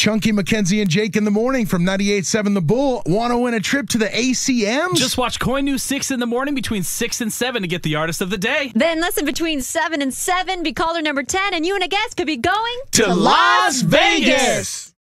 Chunky McKenzie and Jake in the morning from 98.7 The Bull. Want to win a trip to the ACMs? Just watch KOIN News 6 in the morning between 6 and 7 to get the artist of the day. Then listen between 7 and 7, be caller number 10, and you and a guest could be going to Las Vegas.